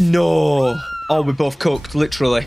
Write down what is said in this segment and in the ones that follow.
No. Oh, we're both cooked, literally.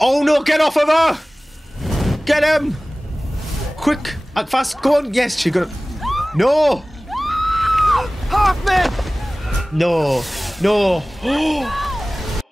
Oh no, get off of her! Get him! Quick, act fast, go on. Yes, she got No! Hoffman! No, no.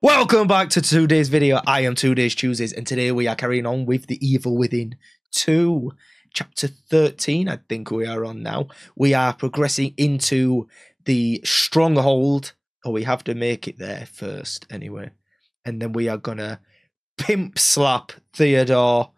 Welcome back to today's video. I am Two Days Tuesdays, and today we are carrying on with The Evil Within 2. Chapter 13, I think we are on now. We are progressing into the stronghold. Oh, we have to make it there first, anyway. And then we are gonna pimp slap Theodore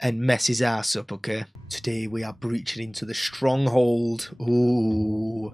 and mess his ass up, okay? Today we are breaching into the stronghold. Ooh.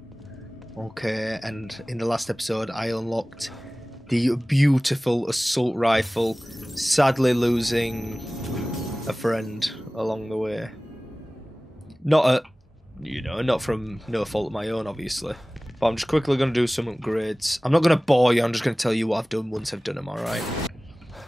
Okay, and in the last episode I unlocked the beautiful assault rifle, sadly losing a friend along the way. Not a you know, not from no fault of my own, obviously. But I'm just quickly going to do some upgrades. I'm not going to bore you, I'm just going to tell you what I've done once I've done them, alright?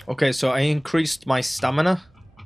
Okay, so I increased my stamina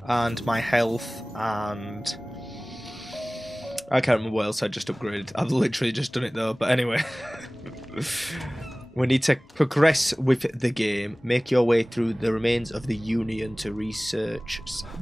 and my health and... I can't remember what else I just upgraded. I've literally just done it though, but anyway. we need to progress with the game. Make your way through the remains of the Union to research...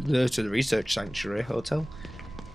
Uh, to the Research Sanctuary Hotel.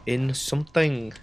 In something...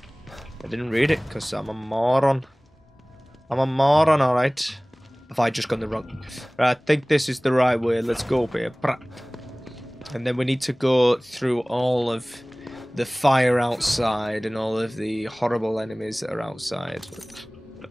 I didn't read it because I'm a moron. I'm a moron, alright. Have I just gone the wrong... Right, I think this is the right way. Let's go here. And then we need to go through all of the fire outside and all of the horrible enemies that are outside.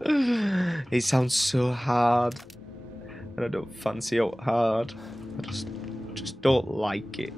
it sounds so hard. And I don't fancy out hard. I just, just don't like it.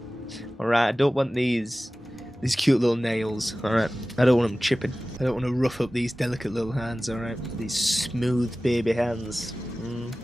Alright, I don't want these these cute little nails, alright? I don't want them chipping. I don't want to rough up these delicate little hands, alright? These smooth baby hands. Mm.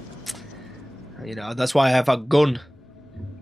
You know, that's why I have a gun.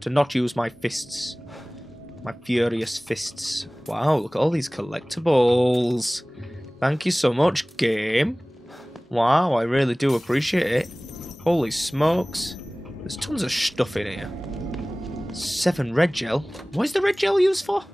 To not use my fists. My furious fists. Wow, look at all these collectibles. Thank you so much, game. Wow, I really do appreciate it. Holy smokes. There's tons of stuff in here. Seven red gel. What is the red gel used for?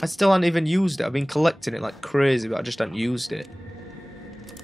I still haven't even used it. I've been collecting it like crazy, but I just haven't used it.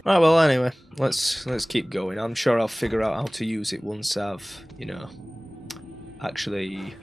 Right, well, anyway, let's let's keep going. I'm sure I'll figure out how to use it once I've, you know, actually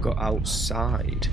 got outside.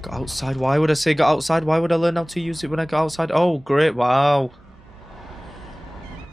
Got outside? Why would I say got outside? Why would I learn how to use it when I got outside? Oh, great, wow.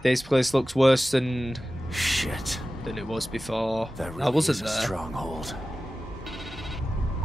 This place looks worse than... Shit. Than it was before. That really I wasn't is a there. stronghold.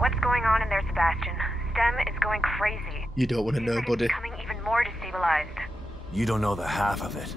What's going on in there, Sebastian? STEM is going crazy. You don't want to know, like buddy. It's becoming even more destabilized. You don't know the half of it.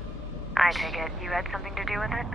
I take it you had something to do with it?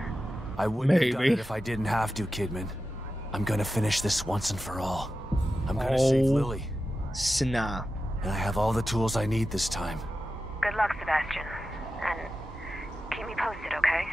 I wouldn't have done it if I didn't have to, Kidman. I'm gonna finish this once and for all. I'm gonna oh. save Oh. Lily. Snap. And I have all the tools I need this time. Good luck, Sebastian. And keep me posted, okay?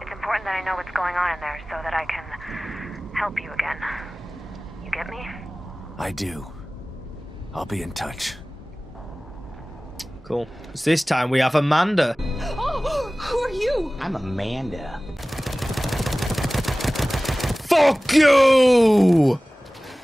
It's important that I know what's going on in there so that I can help you again. You get me? I do. I'll be in touch. Cool. 'Cause this time we have Amanda. Oh, who are you? I'm Amanda. Fuck you!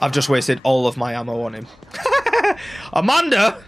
I've just wasted all of my ammo on him. Amanda!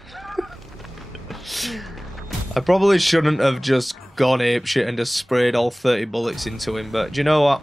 I probably shouldn't have just gone apeshit and just sprayed all 30 bullets into him, but do you know what?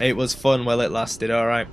It was fun while it lasted, alright.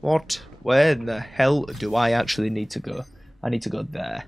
What? Where in the hell do I actually need to go? I need to go there.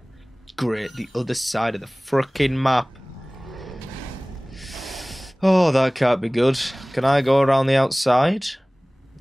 Great, the other side of the frickin' map. Oh, that can't be good. Can I go around the outside?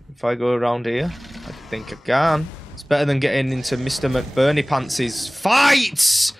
If I go around here, I think I can. It's better than getting into Mr. McBurney Pants's fights!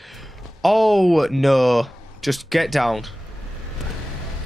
Oh, no. Just get down.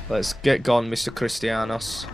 Let's get gone, Mr. Christianos.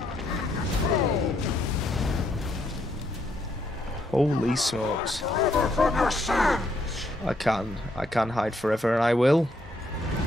Holy smokes. I can. I can hide forever, and I will.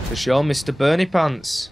For you're Mr. Bernie Pants.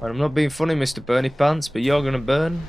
I'm not being funny, Mr. Bernie Pants, but you're gonna burn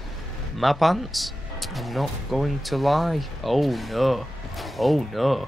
my pants. I'm not going to lie. Oh no. Oh no.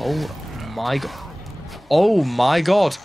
Oh my god. Oh my god.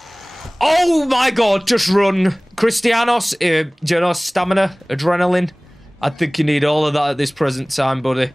Oh my god, just run. Christianos, uh, you know, stamina, adrenaline. I think you need all of that at this present time, buddy.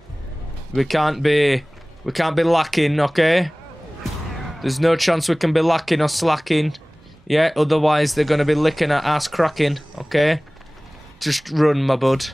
We can't be, we can't be lacking, okay? There's no chance we can be lacking or slacking. Yeah, otherwise they're going to be licking our ass cracking, okay? Just run, my bud.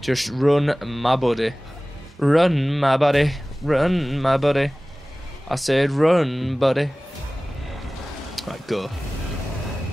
Just run, my buddy. Run, my buddy. Run, my buddy. I said run, buddy. Right, go.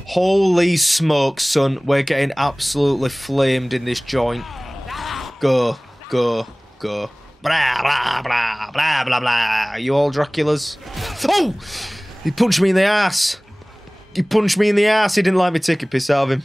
Holy smoke, son. We're getting absolutely flamed in this joint. Go, go, go. Blah, blah, blah, blah, blah, blah. You all Draculas? Oh! He punched me in the ass. He punched me in the ass. He didn't like me taking piss out of him.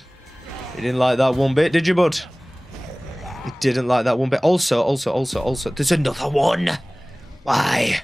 He didn't like that one bit, did you, bud? He didn't like that one bit. Also, also, also, also, there's another one. Why?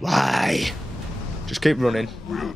Why? Just keep running.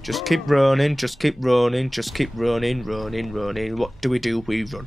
Just keep running. Just keep running. Just keep running, running, running. What do we do? We run.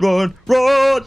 Run, run!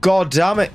God damn it.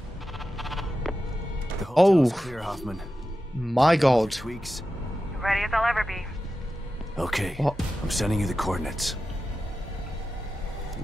Oh. clear, Hoffman. My God. Tweaks. Ready as I'll ever be. Okay. What? I'm sending you the coordinates.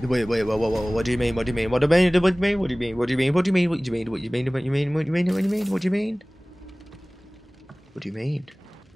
Wait, wait, wait, wait, wait, what do you mean? What do you mean? What do you mean? What do you mean? What do you mean? What do you mean? What do you mean? What do you mean? What do you mean? What do you mean? What do you mean? What do you mean? What do you mean? What do you mean?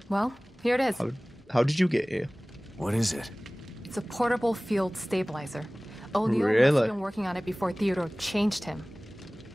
Well, here it is. How, how did you get here? What is it? It's a portable field stabilizer. O'Neal must Really? have been working on it before Theodore changed him.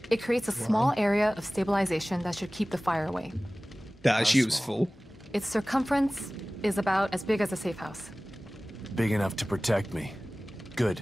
It creates a small area of stabilization that should keep the fire away. That's useful. Its circumference is about as big as a safe house. Big enough to protect me. Good.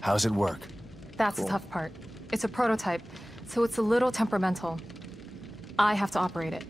How's it work? That's the tough part. It's a prototype, so it's a little temperamental. I have to operate it.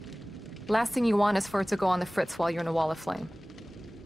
Last thing you want is for it to go on the fritz while you're in a wall of flame.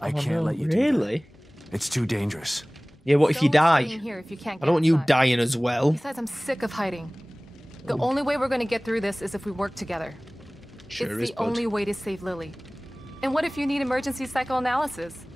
I oh, can't let you do that. Really? It's too dangerous. Yeah. What if you die? Here if you can't I don't want you dying as well. Besides, I'm sick of hiding. The only way we're going to get through this is if we work together. Sure it's is, the bud. only way to save Lily. And what if you need emergency psychoanalysis?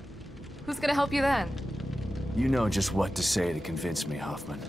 Who's gonna help you then? You know just what to say to convince me, Hoffman.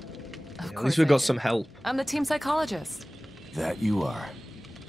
Of At course least we've got some help. I'm the team psychologist. That you are.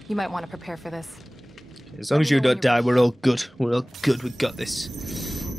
You might want to prepare for this. As long as you don't die, we're all good. We're all good. We got this.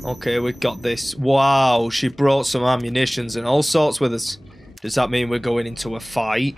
Okay, we got this. Wow, she brought some ammunitions and all sorts with us. Does that mean we're going into a fight?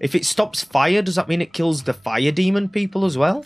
If it stops fire, does that mean it kills the fire demon people as well?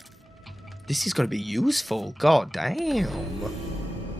This is going to be useful. God damn.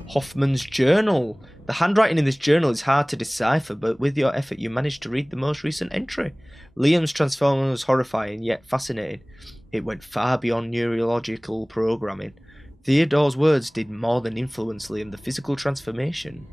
Hoffman's journal. The handwriting in this journal is hard to decipher, but with your effort, you managed to read the most recent entry. Liam's transformation was horrifying yet fascinating. It went far beyond neurological programming. Theodore's words did more than influence Liam. The physical transformation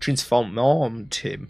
transformed him.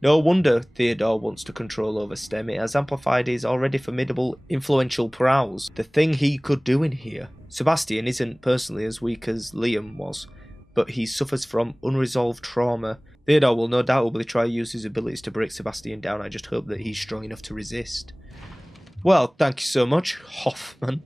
No wonder Theodore wants to control over STEM. It has amplified his already formidable, influential prowess. The thing he could do in here. Sebastian isn't personally as weak as Liam was, but he suffers from unresolved trauma. Theodore will no doubt doubtably try to use his abilities to break Sebastian down. I just hope that he's strong enough to resist. Well, thank you so much, Hoffman.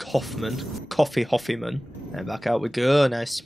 Hoffman. Coffee Hoffman. And back out we go. Nice.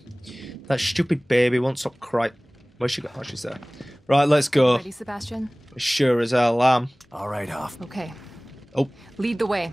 That stupid baby won't stop crying. Where's she got? Oh, she's there. Right, let's go. Ready, Sebastian? Sure as hell am. All right, Hoff. Okay. Oh, Lead the way.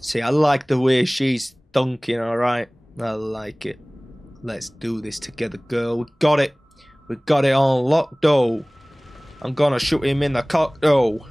see, I like the way she's dunking, alright? I like it. Let's do this together, girl. We got it. We got it on lock, though. I'm gonna shoot him in the cock, though.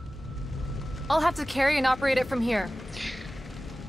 I'll have to carry and operate it from here.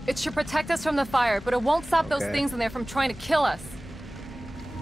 It should protect us from the fire, but it won't stop those things in there from trying to kill us.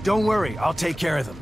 Don't worry, I'll take care of them.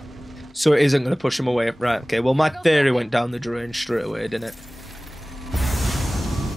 So it isn't gonna push him away. Right, okay. Well, my theory went down the drain straight away, didn't it?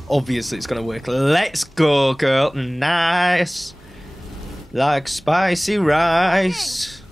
Obviously, it's gonna work. Let's go, girl. Nice. Like spicy rice.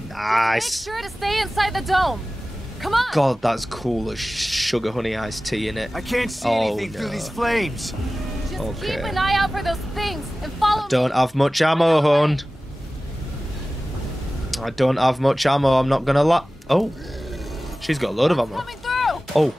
Make Nice. sure to stay inside the dome. Come on. God, that's cool as sugar honey iced tea in it. I can't see Oh, anything through these flames. Just okay. keep an eye out for those things and follow Don't me. have much ammo, hon. I don't have much ammo. I'm not gonna lie. Oh, she's got a load of ammo. Oh,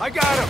I got him.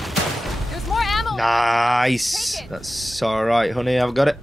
There's more ammo. nice. That's all right, honey. I've got it.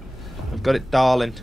I've got it, darling.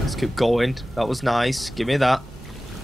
Let's keep going. That was nice. Give me that.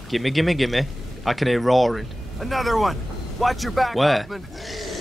Gimme, gimme, gimme. I can hear roaring. Another one. Watch your back, Where? Hoffman.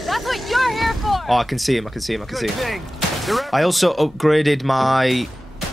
That's what you're here for. Oh, I can see him. I can see him. I can see Good him. thing. They're I also upgraded my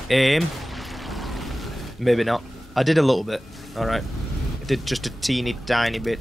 aim. Maybe not. I did a little bit. All right. I did just a teeny tiny bit.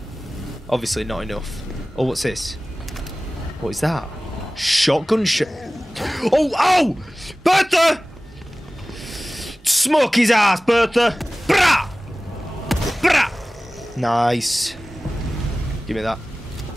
Obviously not enough. Oh, what's this? What is that? Shotgun shot. Oh, oh! Bertha! Smoke his ass, Bertha! Brah! Brah! Nice. Give me that.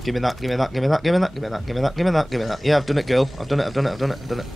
Give me that, give me that, give me that, give me that, give me that, give me that, give me that, give me that. Yeah, I've done it, girl. I've done it, I've done it, I've done it, I've done it.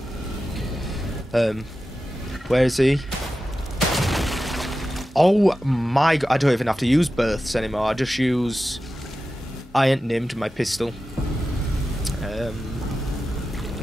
Um, where is he? Oh my god, I don't even have to use births anymore. I just use... I ain't named my pistol. Um,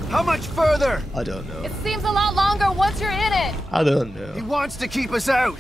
How much further? I don't know. It seems a lot longer once you're in it. I don't know. He wants to keep us out.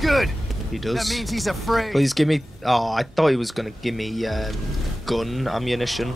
Good. He does. That means he's afraid. Please give me... Oh, I thought he was going to give me um, gun ammunition.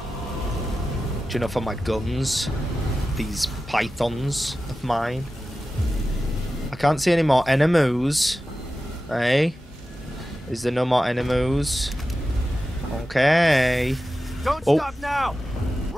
Do you know for my guns? These pythons of mine. I can't see any more enemies. Hey? Is there no more enemies? Okay. Don't Oh. stop now.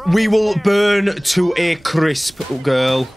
We're will there. burn to a crisp, girl.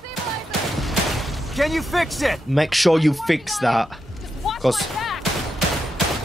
Can you fix it? Make sure you fix that. Just watch 'Cause- my back.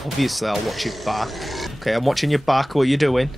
Obviously, I'll watch your back. Okay, I'm watching your back. What are you doing?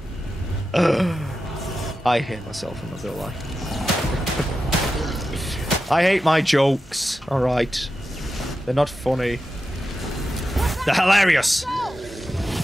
I hate myself, I'm not gonna lie. I hate my jokes. Alright. They're not funny. They're hilarious.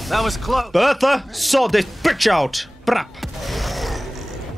That was close. Bertha, sort this bitch out. Brap.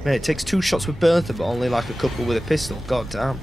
Man, it takes two shots with Bertha, but only like a couple with a pistol. God damn.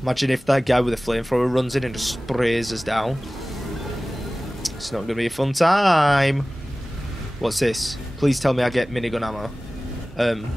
Imagine if that guy with a flamethrower runs in and just sprays us down. It's not gonna be a fun time. What's this? Please tell me I get minigun ammo. Um,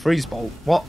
freeze bolt. What?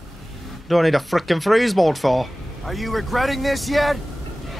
Do I need a freaking freeze bolt for? Are you regretting this yet?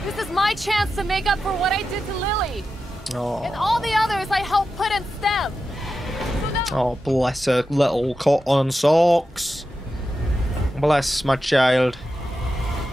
This is my chance to make up for what I did to Lily. And all the others I helped put in STEM. So oh bless her little cotton socks. Bless my child.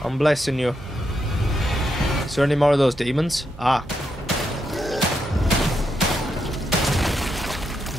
I'm blessing you. Is there any more of those demons? Ah.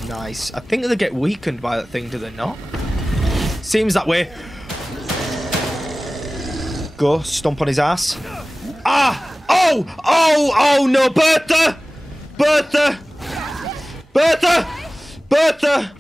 Nice. I think they get weakened by that thing, do they not? Seems that way. Go, stomp on his ass. Ah! Oh! Oh! Oh no! Bertha! Bertha! Bertha! Bertha!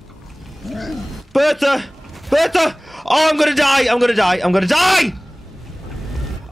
Bertha! Bertha! Oh, I'm gonna die! I'm gonna die! I'm gonna die!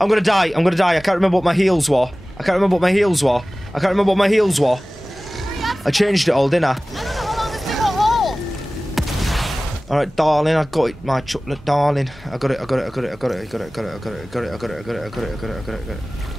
I'm gonna die! I'm gonna die! I can't remember what my heels were. I can't remember what my heels were. I can't remember what my heels were. I changed it all, didn't I? I don't know how long this thing will hold. Alright, darling, I got it, my chocolate darling. I got it, I got it, I got it, I got it, I got it, I got it, I got it, I got it, I got it, I got it, I got it, I got it, I got it, I got it.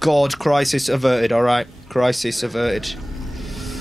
God, crisis averted, alright. Crisis averted.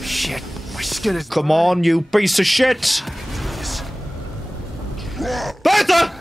Shit. My skin is. Come on, you piece of shit! Bertha!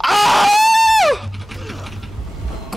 Ah!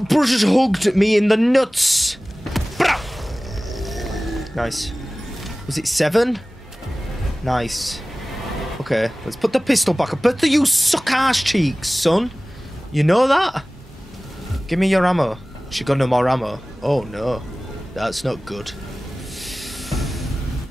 Bruce hugged me in the nuts. Nice. Was it seven? Nice. Okay, let's put the pistol back up. Bertha, you suck ass cheeks, son. You know that? Give me your ammo. She got no more ammo. Oh no. That's not good.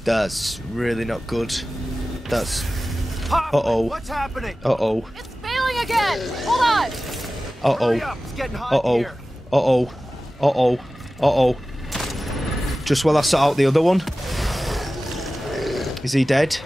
That's really not good. That's. Uh-oh. What's happening? Uh oh. It's failing again. Hold on. Uh-oh. up. It's Uh oh. Uh oh. Uh oh. Uh oh. Just while I sort out the other one. Is he dead?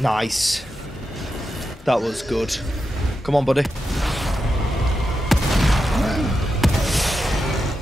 Nice. That was good. Come on, buddy.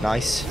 Nice.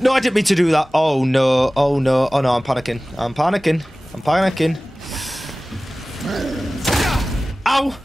No, I didn't mean to do that. Oh no. Oh no. Oh no, I'm panicking. I'm panicking. I'm panicking. Ow!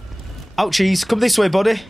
Ouchies. Come this way, buddy.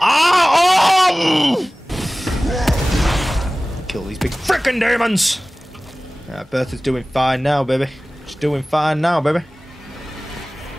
Ah! Oh! Kill these big freaking demons! Yeah, Bertha's doing fine now, baby. She's doing fine now, baby.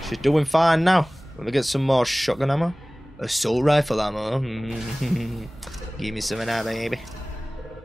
She's doing fine now. Let me get some more shotgun ammo. Assault rifle ammo. Give me some of that, baby.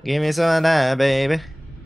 Give me some of that, baby.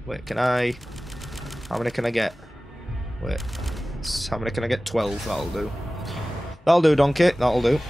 Wait, can I... How many can I get? Wait. How many can I get? 12. That'll do. That'll do, donkey. That'll do.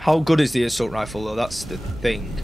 How good is the assault rifle though? That's the thing.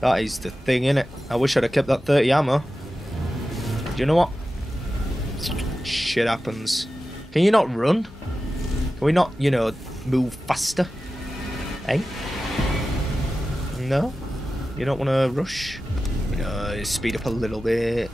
That is the thing, innit? I wish I'd have kept that 30 ammo. Do you know what? Shit happens. Can you not run? Can we not, you know, move faster? Eh? No? You don't want to rush? Know, speed up a little bit.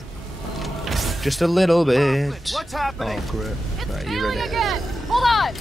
Just a little bit. What's happening? Oh, great. Right, you ready? again! Hold on!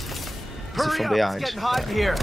Hurry from up, behind. it's getting hot in here.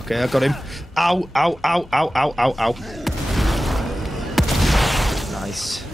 Okay, I got him. Ow, ow, ow, ow, ow, ow, ow. Nice.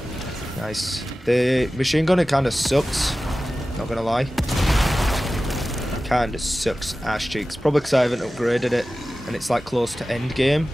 Nice. The machine gunner kind of sucks. Not gonna lie. Kind of sucks ass cheeks. Probably because I haven't upgraded it and it's like close to end game.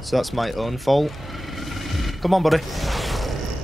So that's my own fault. Come on, buddy.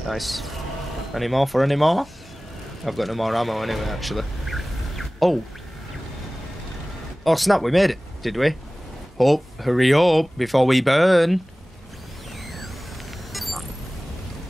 Nice. Any more for any more? I've got no more ammo anyway, actually. Oh. Oh, snap, we made it, did we? Oh, hurry up before we burn.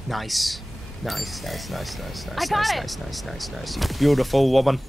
Nice. Nice, nice, nice, nice, nice, I nice, it. nice, nice, nice, nice. You beautiful woman.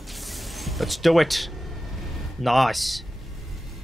Let's do it. Nice.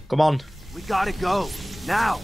Come on. We gotta go. Now.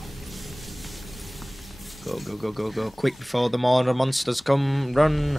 Go, go, go, go, go. Quick before the more monsters come. Run.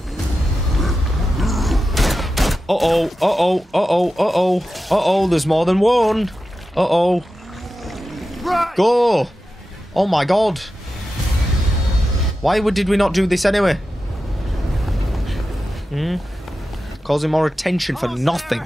Uh-oh, uh-oh, uh-oh, uh-oh, uh-oh. There's more than one. Uh-oh. Right. Go! Oh my god. Why would, did we not do this anyway? Hmm? Causing more attention for nothing.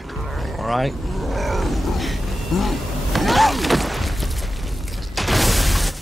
Alright.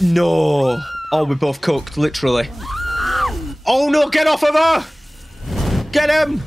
No! Oh, we both cooked, literally. Oh no, get off of her! Get him!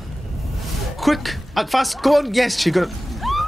Quick, act fast, go on. Yes, she got it.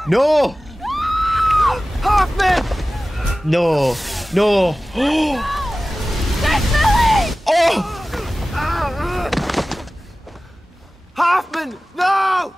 No! Hoffman! No! No! Oh! Hoffman! No!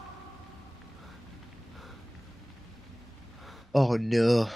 Oh no.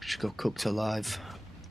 She got cooked alive.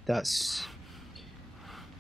That's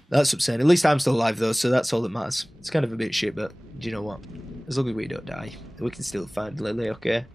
that's upsetting. At least I'm still alive though, so that's all that matters. It's kind of a bit shit, but do you know what? As long as we don't die, we can still find Lily, okay?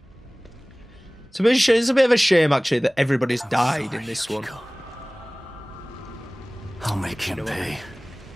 It's a bit, sh- it's a bit of a shame actually that everybody's died in this one. I'll make him pay.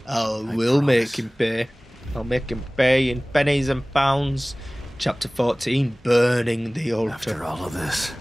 I will make him pay. I'll make him pay in pennies and pounds. Chapter 14, Burning the Altar. After all of this,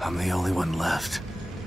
I'm the only one left.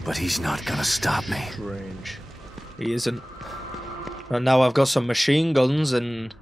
But he's not gonna stop me. Strange. He isn't. And now I've got some machine guns and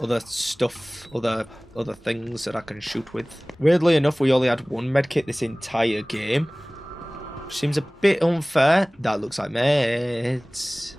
other stuff, other other things that I can shoot with. Weirdly enough, we only had one medkit this entire game. Seems a bit unfair. That looks like meds.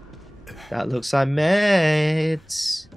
That looks like meds.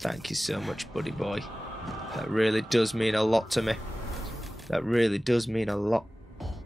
Thank you so much, buddy boy. That really does mean a lot to me. That really does mean a lot.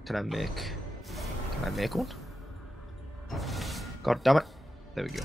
Can I make... Can I make one? God damn it. There we go.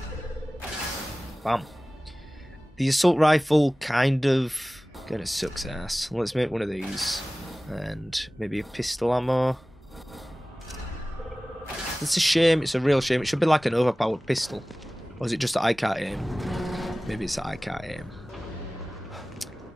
Bam. The assault rifle kind of of sucks ass. Let's make one of these. And maybe a pistol ammo. It's a shame. It's a real shame. It should be like an overpowered pistol. Or is it just that I can't aim? Maybe it's that I can't aim.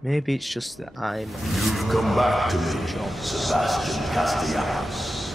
Maybe it's just that I'm... You've come back to me, John Sebastian Castellanos.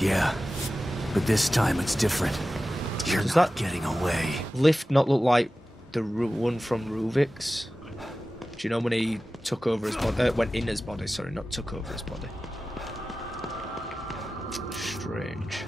Yeah, but this time it's different. You're Does not that- getting away. lift not look like the one from Ruvik's? Do you know when he took over his body? Uh, went in his body, sorry, not took over his body. Strange.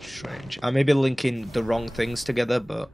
Strange. I may be linking the wrong things together, but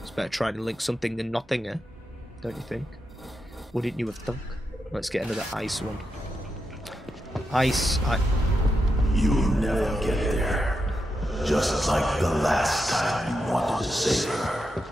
it's better trying to link something than nothing, eh? Don't you think? Wouldn't you have thunk? Let's get another ice one. Ice. I- You'll never get there. Just like the last time you wanted to save her.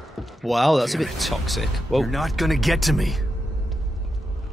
wow, that's a bit toxic. Whoa. You're not gonna get to me.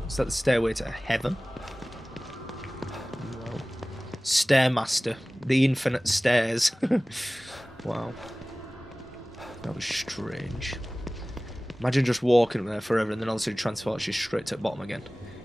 Is that the stairway to heaven? Stairmaster. The infinite stairs. wow. That was strange. Imagine just walking there forever and then all of a sudden transports you straight to the bottom again.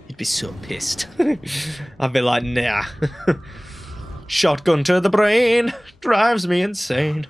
You'd be so pissed. I'd be like, nah. Shotgun to the brain drives me insane.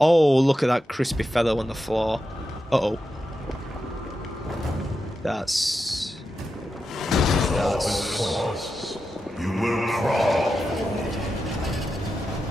Oh, look at that crispy feather on the floor. Uh oh. That's You will crawl.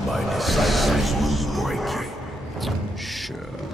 My disciples will break you. Sure.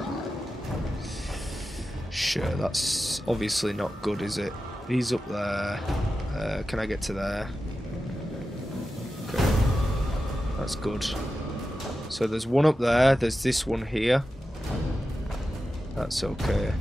Sure, that's obviously not good, is it? He's up there. Uh, can I get to there? Okay. That's good. So there's one up there. There's this one here. That's okay.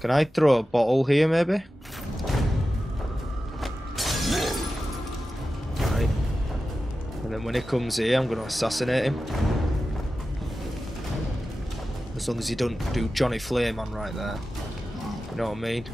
Can I throw a bottle here, maybe? Right. And then when he comes here, I'm going to assassinate him. As long as he don't do Johnny Flame on right there. You know what I mean?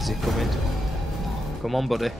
Is he coming? Come on, buddy.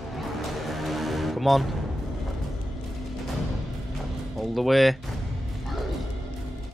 Come on. All the way.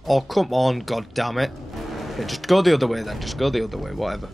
Oh, come on, god damn it. Okay, just go the other way then. Just go the other way, whatever.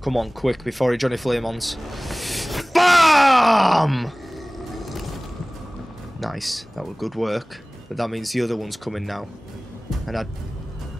Come on, quick, before he Johnny Flame-ons. Nice, that was good work. But that means the other one's coming now. And I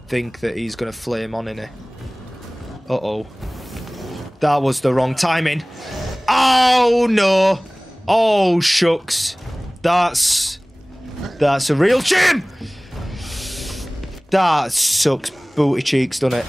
think that he's going to flame on in it. Uh-oh. That was the wrong timing. Oh, no. Oh, shucks. That's... That's a real shame. That sucks booty cheeks, doesn't it?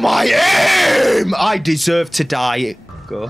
My aim! I deserve to die. Go.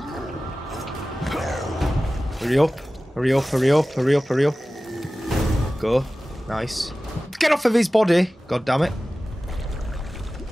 Hurry up. Hurry up, hurry up, hurry up, hurry up. Go. Nice. Get off of his body. God damn it.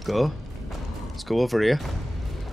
Go. Let's go over here.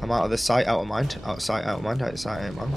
I'm out of the sight, out of mind. Out of sight, out of mind, out of sight, out of mind.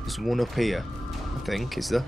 There's one up here, I think, is there?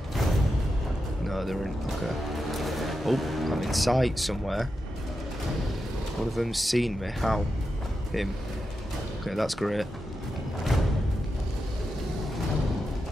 No, they're in. Okay. Oh, I'm in sight somewhere. One of them's seen me. How? Him. Okay, that's great.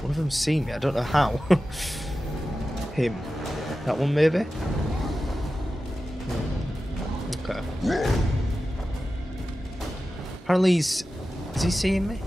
One of them's seen me. I don't know how. Him. That one, maybe? Okay. Apparently he's... Is he seeing me?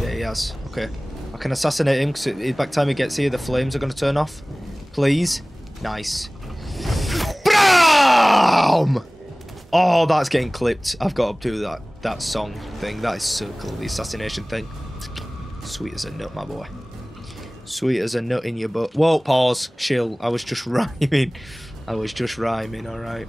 Yeah, he has. Okay. I can assassinate him because by the time he gets here, the flames are going to turn off. Please. Nice. BAM! Oh, that's getting clipped. I've got to do that, that song thing. That is so cool, the assassination thing. Sweet as a nut, my boy. Sweet as a nut in your butt. Whoa, pause. Chill. I was just rhyming. I was just rhyming, alright.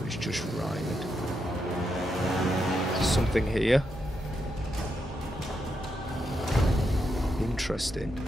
I was just rhyming. There's something here. Interesting.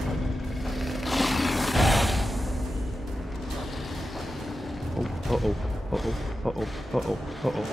Uh-oh, uh-oh, uh-oh, uh-oh, uh-oh,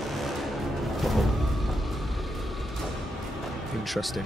uh-oh. Interesting.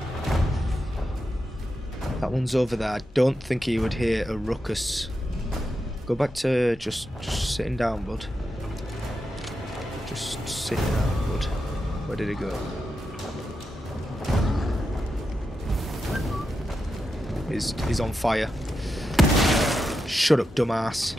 That one's over there. I don't think he would hear a ruckus. Go back to just, just sitting down, bud. Just sitting down, bud. Where did he go? He's, he's on fire. Shut up, dumbass.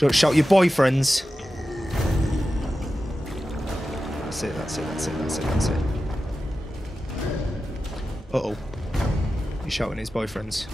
Don't shout your boyfriends. That's it, that's it, that's it, that's it, that's it. Uh-oh. He's shouting his boyfriends.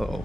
Uh-oh.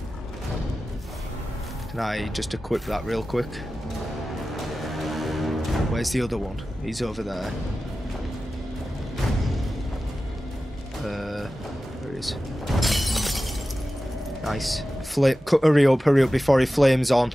Can I just equip that real quick? Where's the other one? He's over there. Uh, where is? Nice. Flame, hurry up, hurry up before he flames on.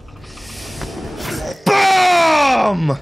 BAM!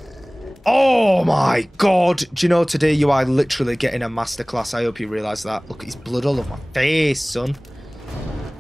Oh my god! Do you know today you are literally getting a masterclass? I hope you realise that. Look at his blood all over my face, son.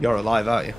You're alive, aren't you?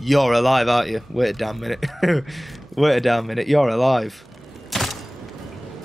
You're alive, aren't you? Wait a damn minute. Wait a damn minute. You're alive.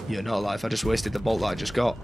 You're not alive. I just wasted the bolt that I just got.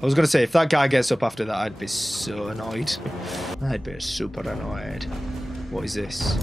I was going to say, if that guy gets up after that, I'd be so annoyed. I'd be super annoyed. What is this?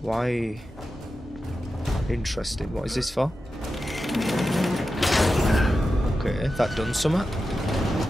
Why... Interesting. What is this for? Okay, that done something.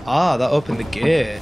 Ah, that opened the gate.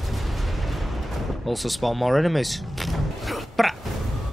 Also spawn more enemies.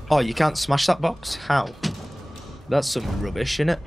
Oh, you can't smash that box? How? That's some rubbish, innit?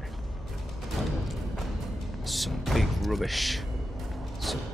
Some big rubbish.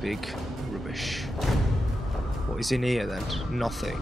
Big rubbish. What is in here then? Nothing.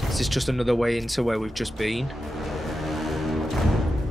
This is this just another way into where we've just been?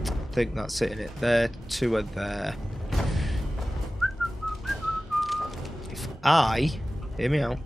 I think that's it in it. There, two are there. If I, hear me out,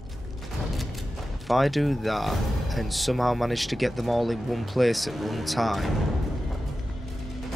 if I do that and somehow manage to get them all in one place at one time,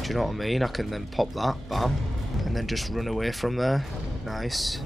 do you know what I mean? I can then pop that, bam, and then just run away from there. Nice.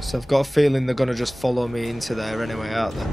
So I've got a feeling they're going to just follow me into there anyway, aren't they?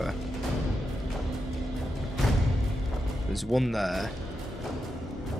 Okay. There's one there.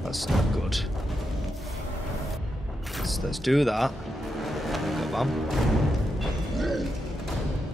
That's not good. Let's, let's do that. Go bam.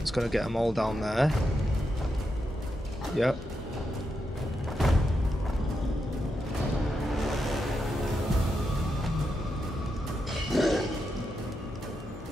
It's going to get them all down there. Yep.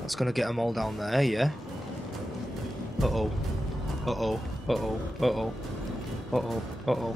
That's going to get them all down there, yeah. Uh-oh. Uh-oh. Uh-oh. Uh-oh. Uh-oh. Uh-oh.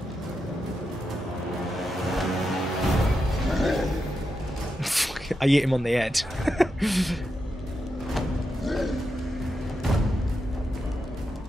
I hit him on the head.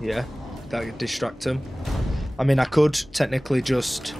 yeah, that could distract him. I mean, I could technically just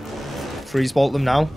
freeze bolt them now.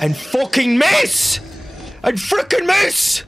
And fucking miss! And frickin' miss!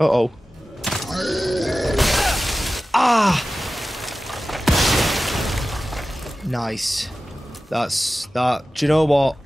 Uh-oh. Ah! Nice. That's that. Do you know what?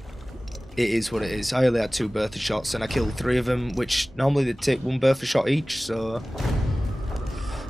It is what it is. I only had two Bertha shots and I killed three of them, which normally they'd take one Bertha shot each. So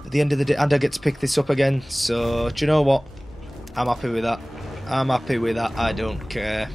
at the end of the day, and I get to pick this up again. So do you know what? I'm happy with that. I'm happy with that. I don't care.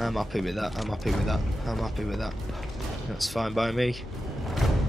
I'm happy with that. I'm happy with that. I'm happy with that. That's fine by me.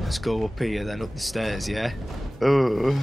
Let's go up here, then up the stairs, yeah? Oh,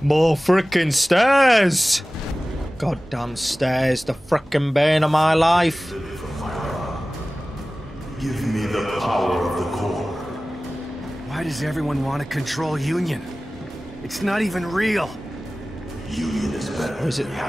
more freaking stairs! Goddamn stairs, the frickin' bane of my life. Give me the power of the core. Why does everyone want to control Union? It's not even real. Union is better. Or is it? Union is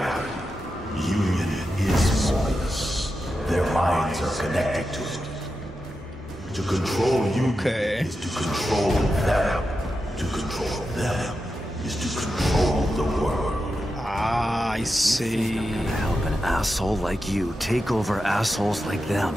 Mobius. Their minds are connected to it. To control Union Okay. is to control them. To control them is to control the world. Ah, I see. Help an asshole like you take over assholes like them.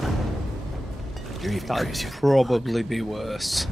You're even That'd crazier. probably be worse.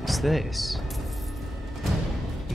What's this?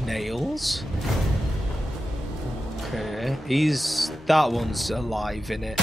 Nails? Okay, he's... that one's alive in it.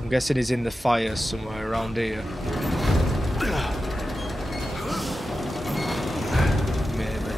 I'm guessing he's in the fire somewhere around here. Maybe.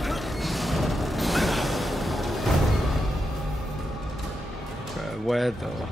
Okay, where though?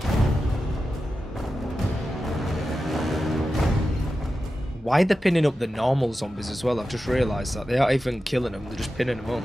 Why they pinning up the normal zombies as well? I've just realised that. They aren't even killing them, they're just pinning them up.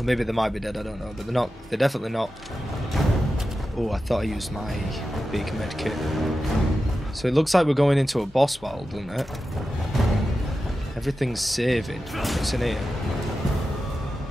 Or maybe they might be dead, I don't know. But they're not. They're definitely not. Oh, I thought I used my big med kit. So it looks like we're going into a boss battle, doesn't it? Everything's saving. What's in here?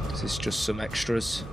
This is just some extras.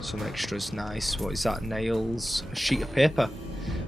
Some extras, nice. What is that? Nails. A sheet of paper.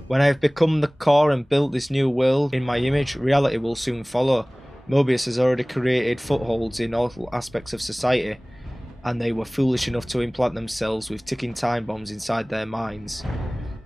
When I have become the core and built this new world in my image, reality will soon follow. Mobius has already created footholds in all aspects of society, and they were foolish enough to implant themselves with ticking time bombs inside their minds.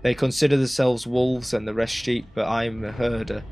They consider themselves wolves and the rest sheep, but I'm a herder,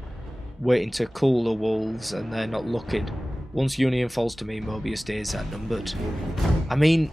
waiting to cull the wolves, and they're not looking. Once Union falls to me, Mobius days are numbered. I mean,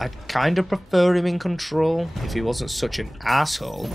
I'd kind of prefer him in control if he wasn't such an asshole.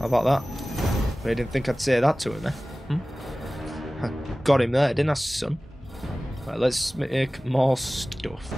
How about that? I didn't think I'd say that to him, eh? Hmm? I got him there, didn't I, son? Right, let's make more stuff.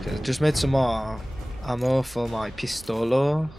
Okay, just made some more ammo for my pistolo.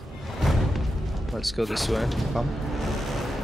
Let's go this way. Bam.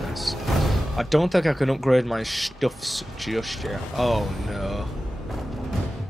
Nice. I don't think I can upgrade my stuffs just yet. Oh no.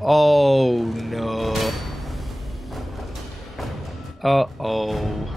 Oh no. Uh oh.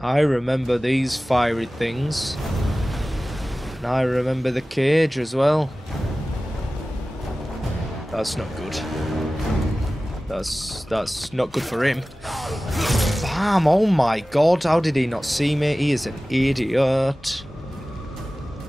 I remember these fiery things. I remember the cage as well. That's not good. That's that's not good for him. Bam! Oh my god, how did he not see me? He is an idiot.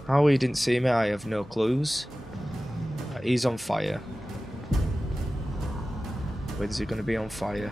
How he didn't see me, I have no clues. Uh, He's on fire. Where's he going to be on fire?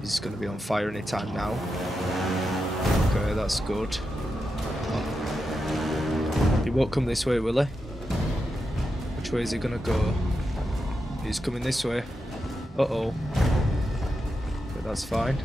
He's going to be on fire any time now. Okay, that's good. He won't come this way, will he? Which way is he going to go? He's coming this way. Uh-oh. But that's fine.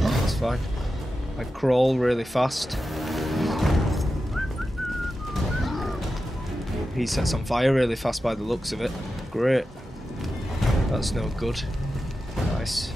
That's fine. I crawl really fast. He sets on fire really fast by the looks of it. Great. That's no good. Nice.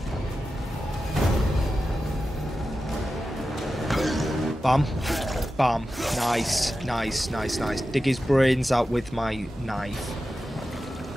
Bam. Bam. Nice, nice, nice, nice. Dig his brains out with my knife.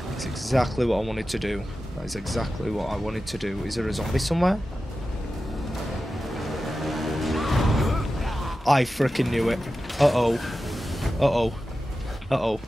That's exactly what I wanted to do. That is exactly what I wanted to do. Is there a zombie somewhere? I freaking knew it. Uh-oh. Uh-oh. Uh-oh.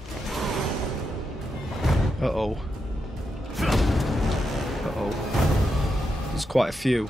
Uh-oh. Uh-oh. There's quite a few.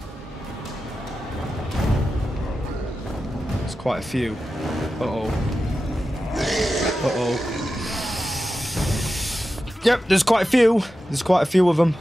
Quite a few. Uh-oh. Uh-oh. Yep, there's quite a few. There's quite a few of them.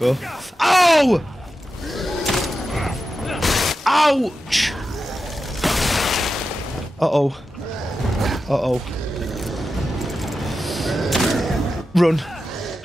Go. Oh! Ouch! Uh-oh. Uh-oh. Run.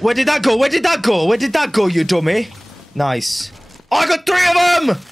Where did that go? Where did that go? Where did that go, you dummy? Nice. Oh, I got three of them!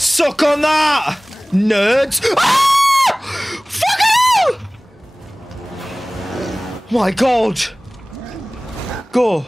Suck on that! Nerds! Ah! Fuck you! My god! Go.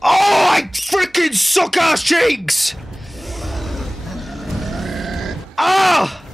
Oh, I freaking suck ass cheeks! Ah!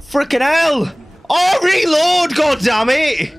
Freaking hell! Oh, reload, god damn it!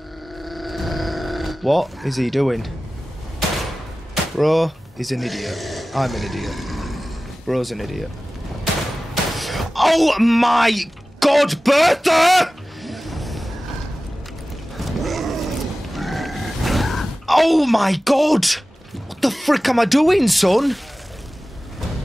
What is he doing? Bro is an idiot. I'm an idiot. Bro's an idiot. Oh my god, Bertha! Oh my god! What the frick am I doing, son?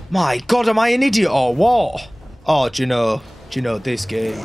My god, am I an idiot or what? Oh, do you know? Do you know this game?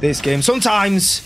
This game sometimes.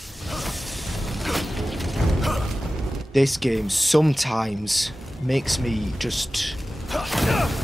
This game sometimes makes me just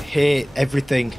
hate everything.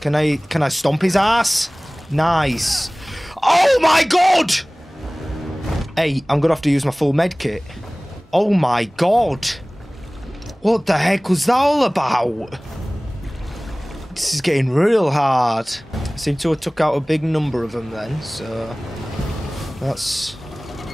Can I can I stomp his ass? Nice. Oh my god! Hey, I'm gonna have to use my full med kit. Oh my god! What the heck was that all about? This is getting real hard. I seem to have took out a big number of them then, so that's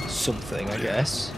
something, I guess.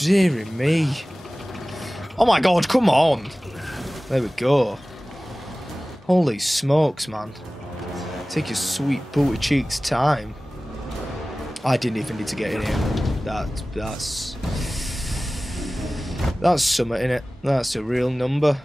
Deary me. Oh my god, come on! There we go. Holy smokes, man. Take your sweet booty cheeks time. I didn't even need to get in here. That, that's... That's summer in it. That's a real number.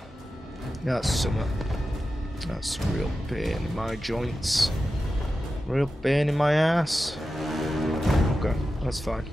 That's summer. That's real pain in my joints. Real pain in my ass. Okay, that's fine.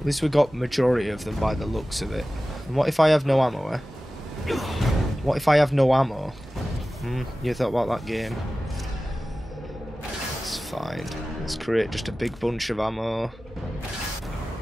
At least we got majority of them by the looks of it. And what if I have no ammo, eh? What if I have no ammo? Hmm, you thought about that game. It's fine. Let's create just a big bunch of ammo.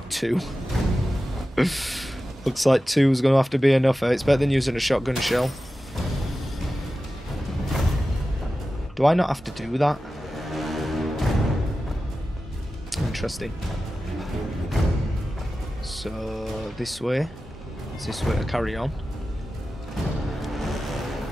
Two. Looks like two is going to have to be enough. Eh? It's better than using a shotgun shell. Do I not have to do that? Interesting. So, this way. Is this way to carry on?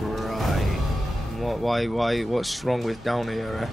Right. What, why, why, what's wrong with down here, eh?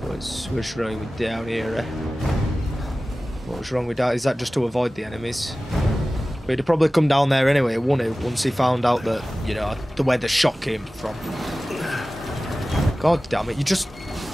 What's, what's wrong with down here, eh? What's wrong with that? Is that just to avoid the enemies? But he'd probably come down there anyway, wouldn't he? Once he found out that, you know, the where the shot came from. God damn it, you just...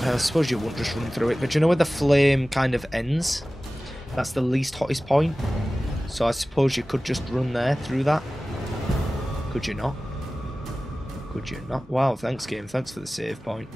I suppose you wouldn't just run through it, but you know where the flame kind of ends? That's the least hottest point. So I suppose you could just run there through that. Could you not? Could you not? Wow, thanks game, thanks for the save point.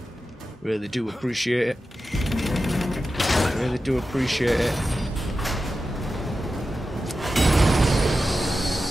Really do appreciate it. Really do appreciate it.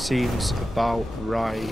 Seems about right.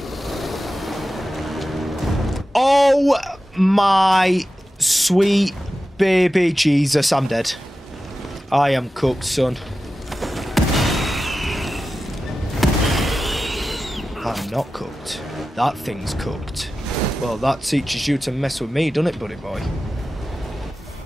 Oh my sweet baby Jesus, I'm dead. I am cooked, son. I'm not cooked. That thing's cooked. Well, that teaches you to mess with me, doesn't it, buddy boy?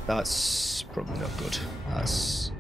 That's probably not good. That's...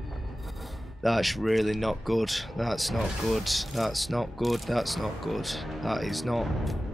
That's really not good. That's not good. That's not good. That's not good. That is not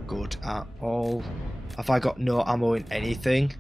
good at all. Have I got no ammo in anything?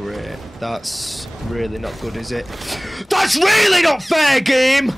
Great. That's really not good, is it? That's really not fair, game!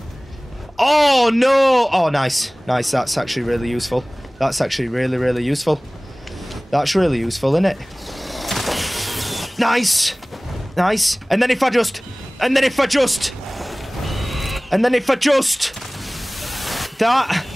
Oh, no! Oh, nice. Nice. That's actually really useful. That's actually really, really useful. That's really useful, isn't it? Nice! Nice. And then if I just... And then if I just... And then if I just... That...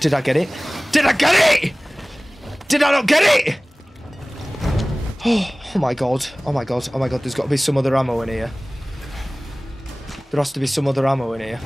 Did I get it? Did I get it? Did I not get it? Oh, oh my god. Oh my god. Oh my god. There's got to be some other ammo in here. There has to be some other ammo in here.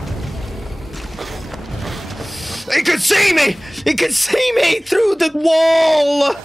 He can see me! He can see me through the wall!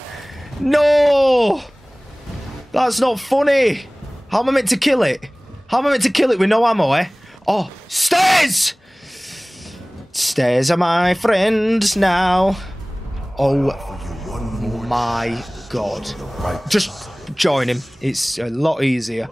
No! That's not funny! How am I meant to kill it? How am I meant to kill it with no ammo, eh? Oh, stairs! Stairs are my friends now. Oh my god. Just join him. It's a lot easier.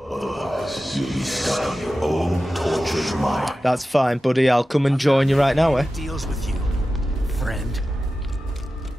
Own tortured mind. That's fine, buddy. I'll come and join you right now, eh? Deals with you, friend.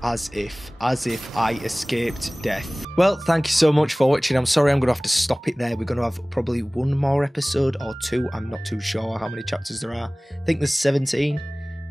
As if, as if I escaped death. Well, thank you so much for watching. I'm sorry I'm going to have to stop it there. We're going to have probably one more episode or two. I'm not too sure how many chapters there are. I think there's 17.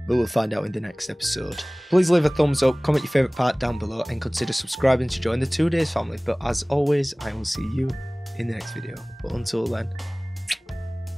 But we'll find out in the next episode. Please leave a thumbs up, comment your favourite part down below, and consider subscribing to join the Twodays family. But as always, I will see you in the next video. But until then,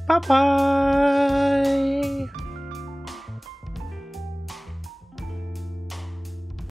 bye bye!